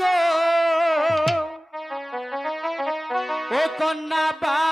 গো। ও কন্যা বা